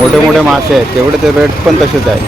मोठे मोठे मासे आहेत. तेवढे ते रेट पण तसेच आहे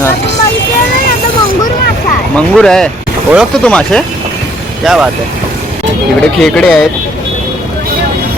हा. मंगूर आहे. ओळखतो तू मासे? क्या बात आहे. इकडे खेकडे आहेत.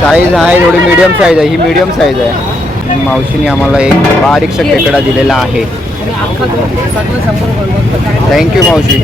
साईज आहे थोडी मीडियम साईज आहे. ही मीडियम साईज आहे. मावशीने आम्हाला एक बारीकसा खेकडा दिलेला आहे. थँक्यू मावशी.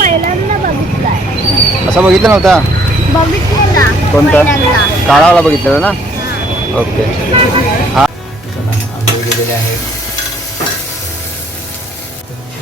पहिल्यांदा बघितलाय. असा बघितला नव्हता? कोणता? काळावाला बघितलेला ना. ओके. हा. चला आंबे गेलेले आहे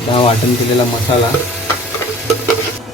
दहा वाटण केलेला मसाला.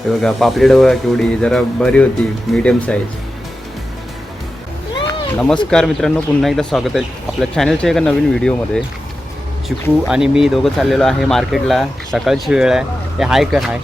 हे बघा पापडी बघा केवढी जरा बरी होती मीडियम साईज नमस्कार मित्रांनो पुन्हा एकदा स्वागत आहे आपल्या चॅनलच्या एका नवीन व्हिडिओमध्ये चिकू आणि मी दोघं चाललेलो आहे मार्केटला सकाळची वेळ आहे. हे हाय कर हाय?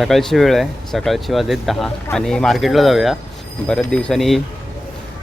सकाळची वेळ आहे. सकाळची वाजले दहा आणि मार्केटला जाऊया. बऱ्याच दिवसांनी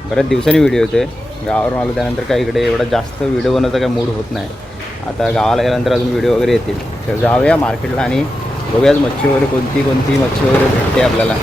बऱ्याच दिवसांनी व्हिडिओ होते गावावरून आलो त्यानंतर काय इकडे एवढा जास्त व्हिडिओ बनवायचा काही मूड होत नाही. आता गावाला गेल्यानंतर अजून व्हिडिओ वगैरे येतील. तर जाऊया मार्केटला आणि बघूयाच मच्छी वगैरे कोणती कोणती मच्छी वगैरे भेटते आपल्याला.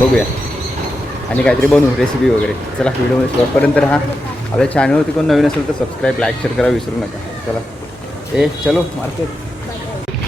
बघूया. आणि काहीतरी बनवू रेसिपी वगैरे. चला व्हिडिओमध्ये शेवटपर्यंत राहा. आपल्या चॅनलवरती कोण नवीन असेल तर सबस्क्राईब लाईक शेअर करा विसरू नका. चला. ए चलो मार्केट.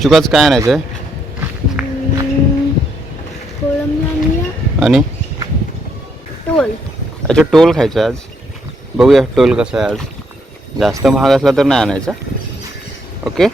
चुकाच काय आणायचं आहे आणि? टोल. अच्छा टोल खायचा आज. बघूया टोल कसा आहे आज. जास्त महाग असला तर नाही आणायचा. ओके?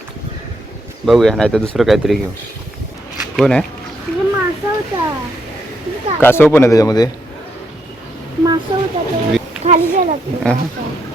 बघूया नाही तर दुसरं काहीतरी घेऊ. कोण आहे? कासव पण आहे त्याच्यामध्ये.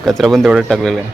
कचरा पण तेवढं टाकलेला आहे.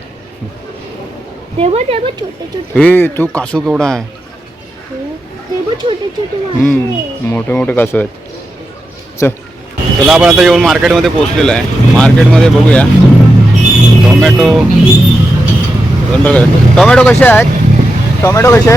ते हे कासव केवढा आहे. मोठे मोठे कासव आहेत. चल. चला आपण आता येऊन मार्केटमध्ये पोहोचलेलो आहे. मार्केटमध्ये बघूया. टोमॅटो टोमॅटो कसे आहेत? टोमॅटो कसे?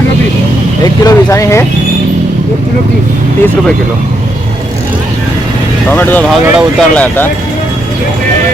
एक किलो वीस. आणि हे? एक किलो तीस. तीस रुपये किलो. टोमॅटोचा भाव थोडा उतारला आहे आता.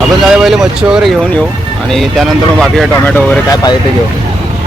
आपण जाऊया पहिले मच्छी वगैरे घेऊन येऊ. आणि त्यानंतर मग बाकी टोमॅटो वगैरे काय पाहिजे ते घेऊ.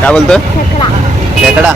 काय बोलतं खेकडा. खेकडा.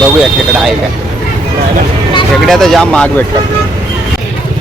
बघूया खेकडा आहे काय. खेकडे आता जाम महाग भेटतात.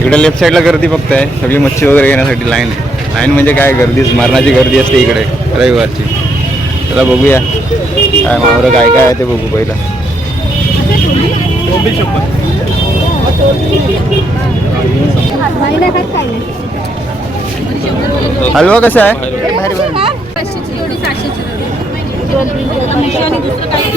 इकडे लेफ्ट साईडला गर्दी फक्त आहे. सगळी मच्छी वगैरे घेण्यासाठी लाईन आहे. लाईन म्हणजे काय? गर्दीच मरणाची गर्दी असते इकडे रविवारची. चला बघूया. काय मावरं काय काय आहे ते बघू पहिला. हलवा कसा आहे?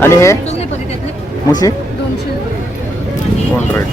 आणि हे? मुशी? दोनशे. रुपये कोण रेट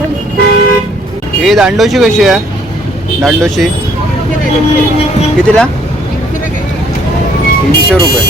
ही दांडोशी कशी आहे? दांडोशी. कितीला? तीनशे रुपये.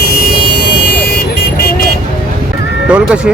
टोल कशी?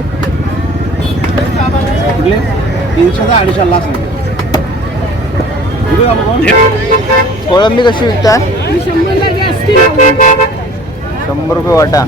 कुठले? अडीचशे लाख कोळंबी कशी विकताय? शंभर रुपये वाटा.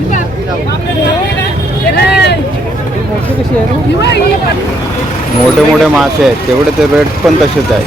मोठे मोठे मासे आहेत. तेवढे ते रेट पण तसेच आहे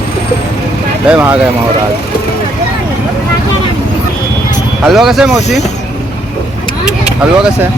लय महाग आहे मावरा आज. हलवा कसा आहे मावशी? हलवा कसा आहे?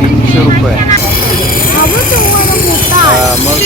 तीनशे रुपये. हा मग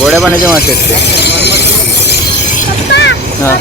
गोड्या पाण्याचे मासे आहेत ते. हा.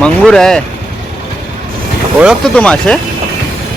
मंगूर आहे. ओळखतो तू मासे?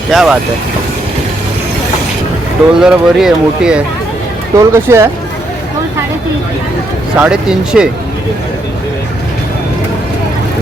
क्या बात आहे टोल जरा बरी आहे मोठी आहे. टोल कशी आहे? साडेतीनशे.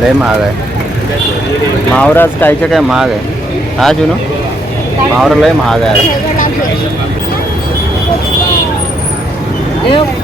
लय महाग आहे. मावराच कायच्या काय महाग आहे? हा जुनू? मावरा लय महाग आहे.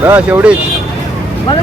बस एवढीच.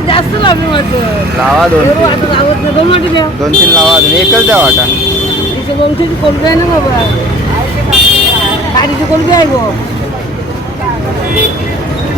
जास्त लावा दोन तीन. दोन दोन तीन लावा अजून एकच द्या वाटा. दोनशेची कोलबी आहे ना बाबा.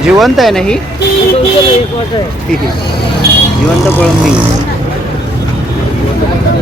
जिवंत आहे ना ही? जिवंत कोळंबी.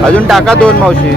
अजून टाका दोन मावशी.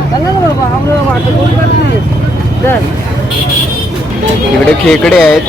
इकडे खेकडे आहेत.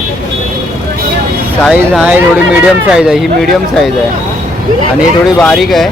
साईज आहे थोडी मीडियम साईज आहे. ही मीडियम साईज आहे. आणि ही थोडी बारीक आहे.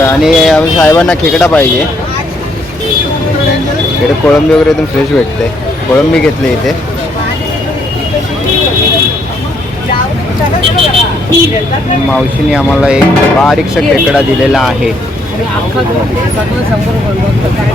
आणि साहेबांना खेकडा पाहिजे. इकडे कोळंबी वगैरे एकदम फ्रेश भेटते कोळंबी घेतली इथे. मावशीने आम्हाला एक बारीकसा खेकडा दिलेला आहे.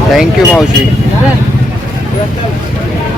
थँक्यू मावशी.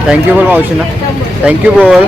थँक्यू बोल मावशी ना. थँक्यू बोल.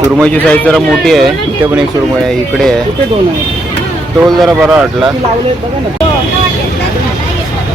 सुरमईची साईज जरा मोठी आहे. इथे पण एक सुरमई आहे. इकडे आहे. तोल टोल जरा बरा वाटला.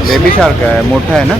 बेबी शार्क आहे. मोठा आहे ना?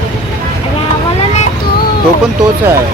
तो पण तोच आहे.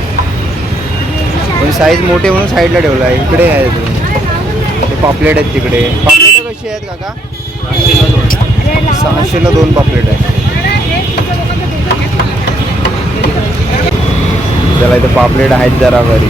पण साईज मोठी म्हणून साईडला ठेवला आहे. इकडे आहे अजून. ते पापलेट आहेत तिकडे. पापलेट कशी आहेत काका? सहाशेला दोन पापलेट आहे त्याला इथे पापलेट आहेत जरा घरी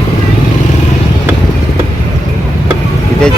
इथे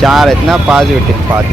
चार आहेत ना? पाच भेटेल पाच.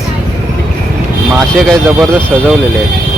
मासे काय जबरदस्त सजवलेले आहेत.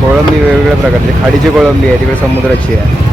कोळंबी वेगवेगळ्या प्रकारची खाडीची कोळंबी आहे तिकडे समुद्राची आहे.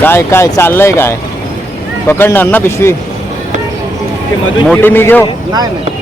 काय काय चाललंय काय? पकडणार ना पिशवी? मोठी मी घेऊ? नाही नाही.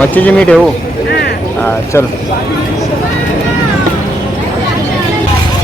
आम्ही मोठी आहे मच्छीची हां. हा चल.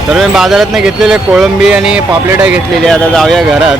तर मी बाजारात नाही घेतलेले कोळंबी आणि पापलेटा घेतलेली आता जाऊया घरात.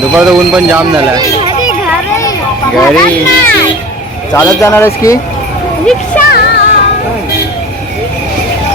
दुपारचं ऊन पण जाम झाला. घरी. चालत जाणार आहेस की?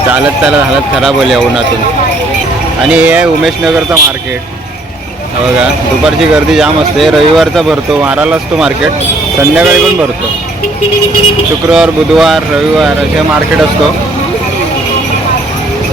चालत चालत हालत खराब होली आहे उन्हातून. आणि हे आहे उमेश नगरचं मार्केट. हा बघा दुपारची गर्दी जाम असते. रविवारचा भरतो वाराला असतो मार्केट. संध्याकाळी पण भरतो. शुक्रवार बुधवार रविवार असे मार्केट असतो.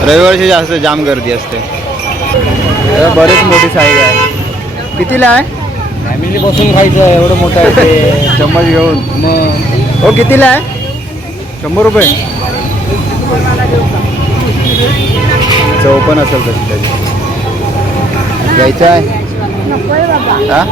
रविवारची जास्त जाम गर्दी असते. बरीच मोठी साईज आहे. कितीला आहे? फॅमिली बसून खायचं एवढं मोठं आहे ते. चम्मच घेऊन. मग. हो कितीला आहे? शंभर रुपये. चव पण असेल तशी त्याची. घ्यायचं आहे. हा?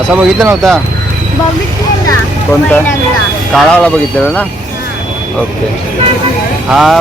असं बघितला नव्हता? बघितलेला कोणता? पहिल्यांदा. काळावाला बघितलेला ना? हां. ओके. हा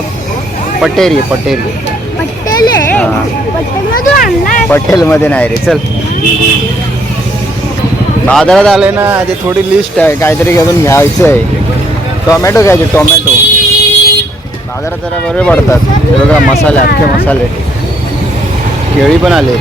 पटेरी आहे, पटेरी. पटेल आहे. हां. पटेलमधून आणलाय पटेलमध्ये नाही रे चल. बाजारात आले ना ते थोडी लिस्ट आहे काहीतरी घेऊन घ्यायचं आहे टोमॅटो घ्यायचे टोमॅटो बाजारात जरा बरे पडतात. हे बघा मसाले अख्खे मसाले. केळी पण आले.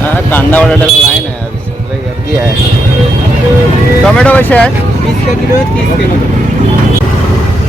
हा कांदा बटाट्याला लाईन आहे आज. लय गर्दी आहे. टोमॅटो कसे आहे वीस किलो तीस किलो.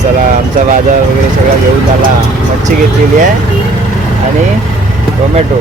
चला आमचा बाजार वगैरे सगळा घेऊन झाला मच्छी घेतलेली आहे. आणि टोमॅटो.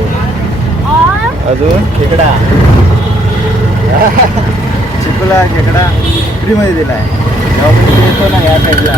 अजून खेकडा. चिकूला खेकडा फ्रीमध्ये दिला आहे. जेव्हा पण येतो ना या साईडला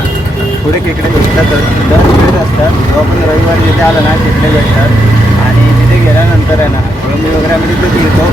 पुढे खेकडे भेटतातच दर असतात. जेव्हा पण रविवारी जिथे आलं ना खेकडे भेटतात. आणि तिथे गेल्यानंतर आहे ना कोळंबी वगैरे आम्ही तिथे घेतो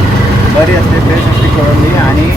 बरी असते फ्रेश असते कोळंबी. आणि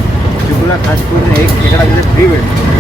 चिकुला खास करून एक खेकडा तिथे फ्री भेटतो.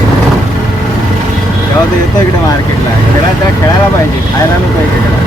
तेव्हा तो येतो इकडे मार्केटला. खेळा त्या खेळायला पाहिजे खायला नको आहे खेकडा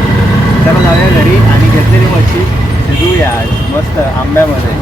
तर जाऊया घरी आणि घेतलेली मच्छी शिजूया मस्त आंब्यामध्ये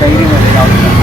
कैरीमध्ये गावच्या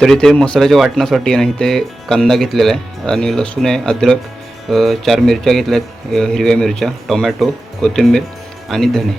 तरी ते मसाल्याच्या वाटण्यासाठी ना इथे कांदा घेतलेला आहे आणि लसूण आहे अद्रक चार मिरच्या घेतल्या आहेत हिरव्या मिरच्या टोमॅटो कोथिंबीर आणि धणे.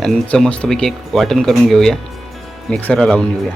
यांचं मस्तपैकी एक वाटण करून घेऊया. मिक्सरला लावून घेऊया.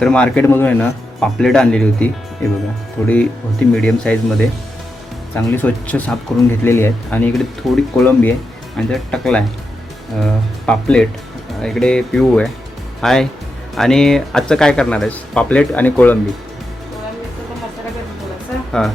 तर मार्केटमधून आहे ना पापलेट आणलेली होती. हे बघा थोडी होती मीडियम साईजमध्ये चांगली स्वच्छ साफ करून घेतलेली आहेत. आणि इकडे थोडी कोळंबी आहे आणि त्यात टकला आहे. पापलेट. इकडे पिऊ आहे. हाय. आणि आजचं काय करणार आहेस? पापलेट आणि कोळंबी. हां.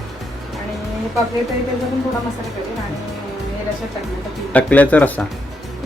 आणि पापलेट आहे त्याचा पण थोडा मसाला करेल आणि रशात टाकण्याचा पीठ. टकल्याचा रस्सा.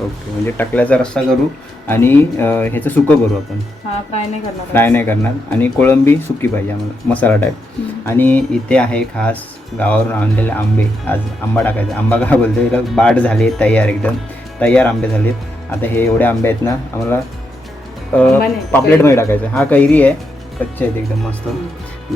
ओके म्हणजे टकल्याचा रस्सा करू आणि अं, ह्याचं सुकं करू आपण. हा फ्राय नाही करणार. फ्राय नाही करणार. आणि कोळंबी सुकी पाहिजे आम्हाला मसाला टाईप आणि इथे आहे खास गावावरून आणलेले आंबे. आज आंबा टाकायचा. आंबा का बोलतो इथं बाट झाले तयार एकदम. तयार आंबे झालेत. आता हे एवढे आंबे आहेत ना आम्हाला आंबा नाही, पापलेटमध्ये टाकायचं. हा कैरी आहे. कच्चे आहेत एकदम मस्त.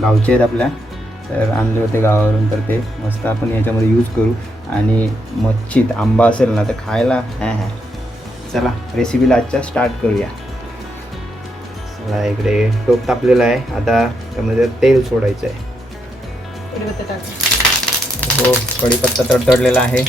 गावचे आहेत आपल्या. तर आणले होते गावावरून तर ते मस्त आपण याच्यामध्ये यूज करू. आणि मच्छीत आंबा असेल ना तर खायला हॅ हॅ. चला रेसिपीला आजच्या स्टार्ट करूया. चला इकडे टोप तापलेला आहे. आता त्यामध्ये तेल सोडायचं आहे. हो कढीपत्ता तडतडलेला आहे.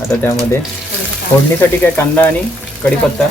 आता त्यामध्ये फोडणीसाठी काय कांदा आणि कढीपत्ता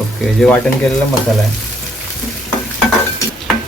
ओके जे वाटण केलेला मसाला आहे.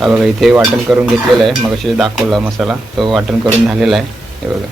हा बघा इथे वाटण करून घेतलेलं आहे. मग असे दाखवला मसाला. तो वाटण करून झालेला आहे. हे बघा.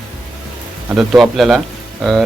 आता तो आपल्याला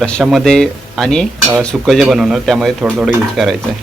रश्श्यामध्ये आणि सुकं जे बनवणार त्यामध्ये थोडं थोडं यूज करायचं आहे.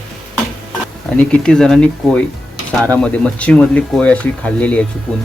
आणि किती जणांनी कोय सारामध्ये मच्छीमधली कोय अशी खाल्लेली आहे चुकून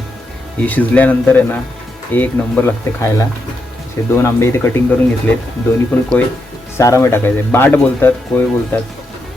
ही शिजल्यानंतर आहे ना एक नंबर लागते खायला. असे दोन आंबे इथे कटिंग करून घेतलेत. दोन्ही पण कोय सारामध्ये टाकायचे. बाट बोलतात कोय बोलतात.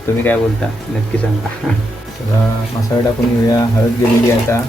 तुम्ही काय बोलता? नक्की सांगा. चला मसाला टाकून घेऊया. हळद गेलेली आहे आता.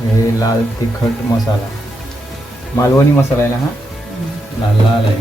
हे लाल तिखट मसाला. मालवणी मसाला आहे ना हा? लाल लाल आहे.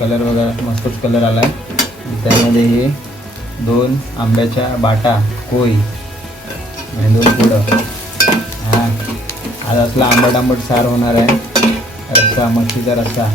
कलर वगैरे मस्तच कलर आला आहे त्यामध्ये हे दोन आंब्याच्या बाटा कोई आणि दोन पुढं हां. आज असला आंबट आंबट सार होणार आहे. रस्सा मच्छीचा रस्सा.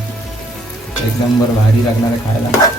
एक नंबर भारी लागणार आहे खायला.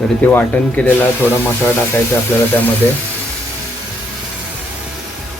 तरी ते वाटण केलेला थोडा मसाला टाकायचा आपल्याला त्यामध्ये.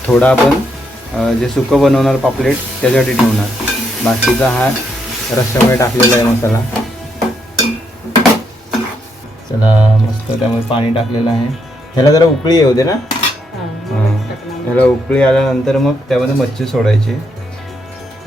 थोडा आपण जे सुकं बनवणार पापलेट त्याच्यासाठी ठेवणार. बाकीचा हा रस्त्यामध्ये टाकलेला आहे मसाला. चला मस्त त्यामध्ये पाणी टाकलेलं आहे. ह्याला जरा उकळी येऊ दे ना. हां. ह्याला उकळी आल्यानंतर मग त्यामध्ये मच्छी सोडायची.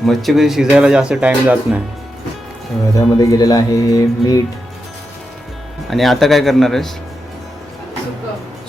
मच्छी कधी शिजायला जास्त टाईम जात नाही. त्यामध्ये गेलेलं आहे मीठ. आणि आता काय करणार आहेस?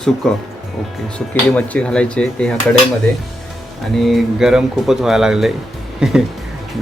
सुकं. ओके सुकी जी मच्छी घालायची ते ह्या कढईमध्ये. आणि गरम खूपच व्हायला लागलं आहे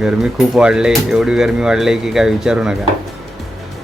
गरमी खूप वाढले. एवढी गरमी वाढली की काय विचारू नका.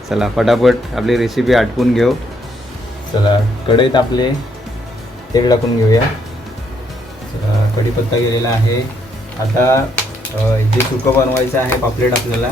चला पटापट आपली रेसिपी आटपून घेऊ. चला कढईत आपले तेल टाकून घेऊया. चला कढीपत्ता गेलेला आहे. आता जे सुकं बनवायचं आहे पापलेट आपल्याला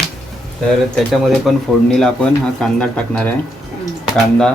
तर त्याच्यामध्ये पण फोडणीला आपण हा कांदा टाकणार आहे. कांदा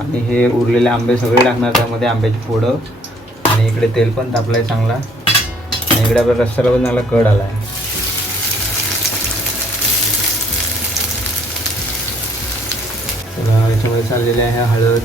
आणि हे उरलेले आंबे सगळे टाकणार त्यामध्ये आंब्याची फोडं आणि इकडे तेल पण तापलं आहे चांगला. आणि इकडे आपल्या रस्त्याला पण चांगला कड आला आहे याच्यामध्ये चाललेले आहे हळद.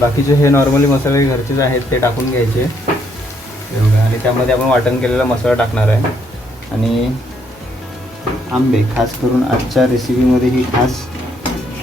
बाकीचे हे नॉर्मली मसाले घरचेच आहेत ते टाकून घ्यायचे. एवढं. आणि त्यामध्ये आपण वाटण केलेला मसाला टाकणार आहे. आणि आंबे खास करून आजच्या रेसिपीमध्ये ही खास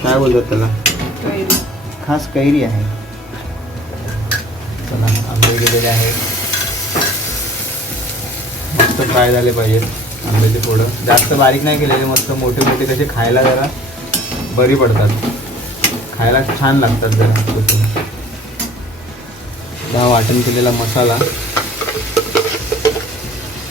काय बोलतात त्याला? खास कैरी आहे. चला आंबे गेलेले आहेत. मस्त फ्राय झाले पाहिजेत आंब्याचे फोडं. जास्त बारीक नाही केलेले मस्त मोठे मोठे कसे खायला जरा बरी पडतात. खायला छान लागतात जरा वाटण केलेला मसाला.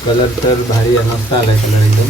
कलर तर भारी आहे मस्त आहे कलर एकदम.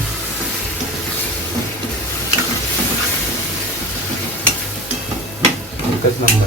एकच नंबर.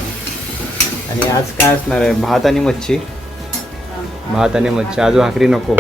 आणि आज काय असणार आहे? भात आणि मच्छी. भात आणि मच्छी. आज भाकरी नको.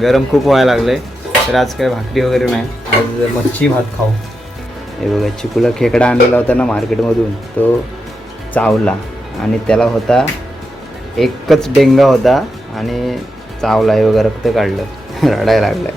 गरम खूप व्हायला लागले तर आज काय भाकरी वगैरे नाही. आज मच्छी भात खाऊ. हे बघा चिकूला खेकडा आणलेला होता ना मार्केटमधून. तो चावला. आणि त्याला होता एकच डेंगा होता. आणि चावला हे बघा रक्त काढलं. रडायला लागलं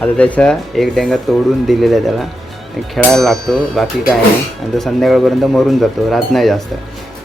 आता त्याचा एक डेंगा तोडून दिलेला आहे त्याला. खेळायला लागतो बाकी काय नाही आणि तो संध्याकाळपर्यंत मरून जातो राहत नाही जास्त.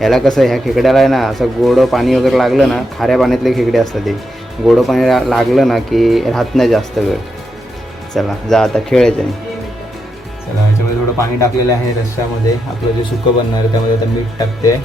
याला कसं ह्या खेकड्याला आहे ना असं गोडं पाणी वगैरे लागलं ना खाऱ्या पाण्यातले खेकडे असतात ते. गोडं पाणी लागलं ना की राहत नाही जास्त वेळ. चला जा आता खेळायचं नाही चला याच्यामध्ये थोडं पाणी टाकलेलं आहे रस्स्यामध्ये आपलं जे सुकं बनणार आहे त्यामध्ये आता मीठ टाकते.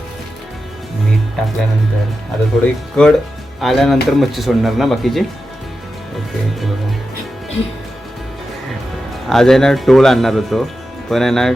मीठ टाकल्यानंतर आता थोडी कड आल्यानंतर मच्छी सोडणार ना बाकीची? ओके बघा. आज आहे ना टोल आणणार होतो. पण आहे ना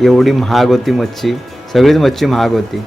एवढी महाग होती मच्छी. सगळीच मच्छी महाग होती.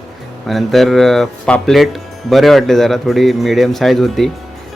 नंतर पापलेट बरे वाटले जरा. थोडी मिडियम साईज होती.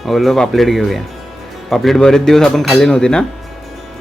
बोललो पापलेट घेऊया. पापलेट बरेच दिवस आपण खाल्ली नव्हती ना?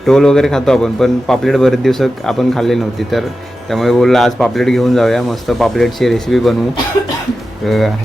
टोल वगैरे खातो आपण पण पापलेट बरेच दिवस आपण खाल्ली नव्हती. तर त्यामुळे बोललं आज पापलेट घेऊन जाऊया. मस्त पापलेटची रेसिपी बनवू.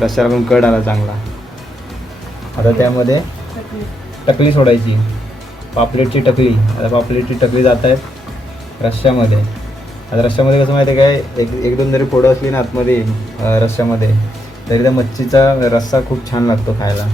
रस्त्याला पण कड आला चांगला. आता त्यामध्ये टकली सोडायची. पापलेटची टकली. आता पापलेटची टकली जात आहेत रश्श्यामध्ये आता रश्श्यामध्ये कसं माहिती आहे काय? एक एक दोन जरी फोडं असली ना आतमध्ये रश्श्यामध्ये तरी त्या मच्छीचा रस्सा खूप छान लागतो खायला.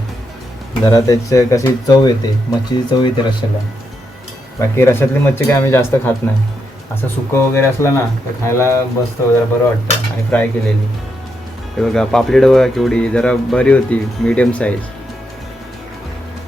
जरा त्याची कशी चव येते मच्छीची चव येते रश्श्याला बाकी रश्श्यातली मच्छी काय आम्ही जास्त खात नाही. असं सुकं वगैरे असलं ना तर खायला बसतं जरा बरं वाटतं आणि फ्राय केलेली. ते बघा पापलेट बघा केवढी जरा बरी होती मीडियम साईज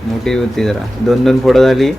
मोठी होती जरा. दोन दोन फोडं झाली.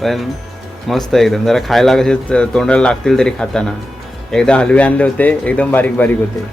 पण मस्त एकदम. जरा खायला कसे तोंडाला लागतील तरी खाताना. एकदा हलवे आणले होते एकदम बारीक बारीक होते.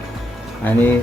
आणि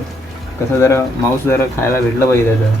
कसं जरा मांस जरा खायला भेटलं पाहिजे त्याचं.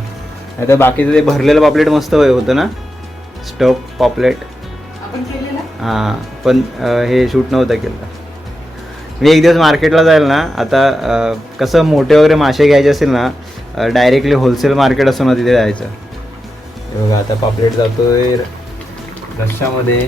नाही तर बाकीचं ते भरलेलं पापलेट मस्त होतं ना? स्टफ पापलेट. हां पण हे शूट नव्हतं केलं. मी एक दिवस मार्केटला जाईल ना आता कसं मोठे वगैरे मासे घ्यायचे असेल ना डायरेक्टली होलसेल मार्केट असतो ना तिथे जायचं. हे बघा आता पापलेट जातोय. रश्श्यामध्ये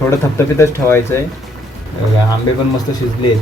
थोडं थपथपीतच ठेवायचं आहे बघा आंबे पण मस्त शिजले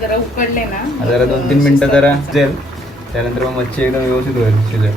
जरा उकडले ना. जरा दोन तीन मिनटं जरा शिजेल. त्यानंतर मग मच्छी एकदम व्यवस्थित होईल शिजेल.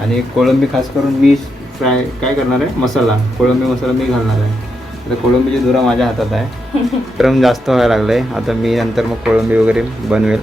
आणि कोळंबी खास करून मी फ्राय काय करणार आहे? मसाला. कोळंबी मसाला मी घालणार आहे. आता कोळंबीची धुरा माझ्या हातात आहे. गरम जास्त व्हायला लागलं आहे आता मी नंतर मग कोळंबी वगैरे बनवेल.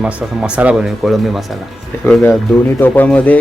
मस्त असा मसाला बनवेल कोळंबी मसाला. बघा दोन्ही टोपामध्ये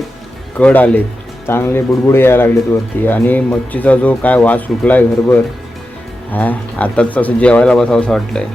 कड आले. चांगले बुडबुडे यायला लागलेत वरती. आणि मच्छीचा जो काय वास सुटला आहे घरभर हा आताच असं जेवायला बसावं असं वाटलंय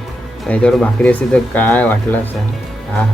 त्याच्यावर भाकरी असते तर काय वाटलं असं हा.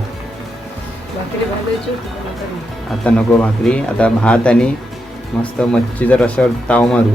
आता नको भाकरी. आता भात आणि मस्त मच्छीचा रशावर ताव मारू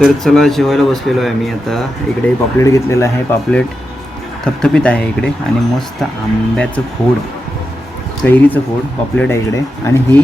तर चला जेवायला बसलेलो आहे मी आता. इकडे पापलेट घेतलेलं आहे. पापलेट थपथपीत आहे इकडे. आणि मस्त आंब्याचं फोड. कैरीचं फोड. पापलेट आहे इकडे. आणि ही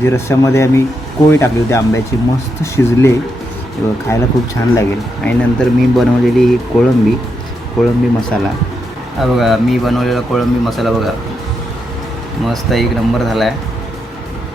जी रस्स्यामध्ये आम्ही कोळी टाकली होती आंब्याची मस्त शिजले. खायला खूप छान लागेल. आणि नंतर मी बनवलेली ही कोळंबी कोळंबी मसाला. हा बघा मी बनवलेला कोळंबी मसाला बघा. मस्त एक नंबर झाला आहे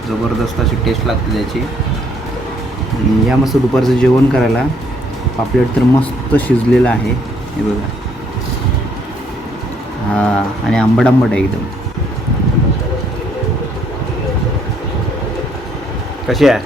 जबरदस्त अशी टेस्ट लागते त्याची. आणि या मस्त दुपारचं जेवण करायला पापलेट तर मस्त शिजलेलं आहे. हे बघा. हा आणि आंबट आंबट आहे एकदम. कशी आहे?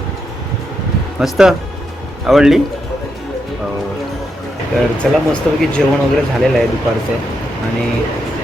मस्त? आवडली? हो. तर चला मस्तपैकी जेवण वगैरे झालेलं आहे दुपारचं. आणि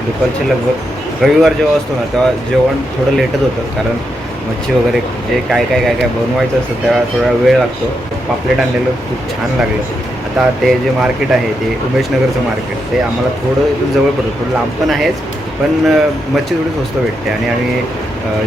दुपारचे लगभग रविवार जेव्हा असतो ना तेव्हा जेवण थोडं लेटच होतं कारण मच्छी वगैरे जे काय काय काय काय बनवायचं असतं त्याला थोडा वेळ लागतो. पापलेट आणलेलं खूप छान लागलं. आता ते जे मार्केट आहे ते उमेशनगरचं मार्केट ते आम्हाला थोडं इथून जवळ पडतं. थोडं लांब पण आहेच पण मच्छी थोडी स्वस्त भेटते आणि आम्ही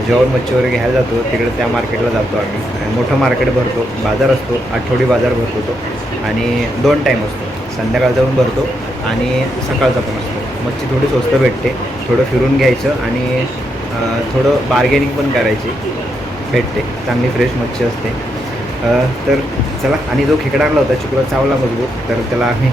जेवण मच्छी वगैरे घ्यायला जातो. तिकडे त्या मार्केटला जातो आम्ही. मोठं मार्केट भरतो बाजार असतो आठवडी बाजार भरतो तो. आणि दोन टाईम असतो. संध्याकाळचा पण भरतो आणि सकाळचा पण असतो. मच्छी थोडी स्वस्त भेटते. थोडं फिरून घ्यायचं आणि थोडं बार्गेनिंग पण करायची. भेटते. चांगली फ्रेश मच्छी असते. तर चला आणि जो खेकडा आणला होता चिकला चावला मजबूत. तर त्याला आम्ही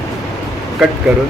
कट करून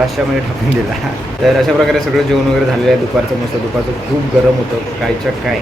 रश्श्यामध्ये टाकून दिला. तर अशा प्रकारे सगळं जेवण वगैरे झालेलं आहे. दुपारचं मस्त दुपारचं खूप गरम होतं. कायच्या काय?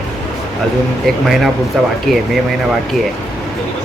अजून एक महिना पुढचा बाकी आहे. मे महिना बाकी आहे.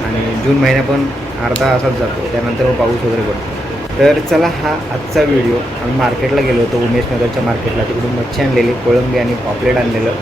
आणि जून महिना पण अर्धा असाच जातो. त्यानंतर मग पाऊस वगैरे पडतो. तर चला हा आजचा व्हिडिओ. आम्ही मार्केटला गेलो होतो उमेशनगरच्या मार्केटला. तिकडून मच्छी आणलेली कोळंबी आणि पॉपलेट आणलेलं.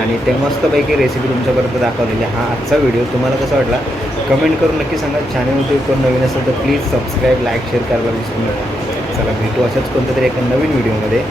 आणि ते मस्तपैकी रेसिपी तुमच्यापर्यंत दाखवलेली हा आजचा व्हिडिओ. तुम्हाला कसा वाटला? कमेंट करून नक्की सांगा. चॅनलमध्ये कोण नवीन असेल तर प्लीज सबस्क्राईब लाईक शेअर करायला विसरू नका. चला भेटू अशाच कोणत्या तरी एका नवीन व्हिडिओमध्ये.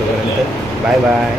तोपर्यंत बाय बाय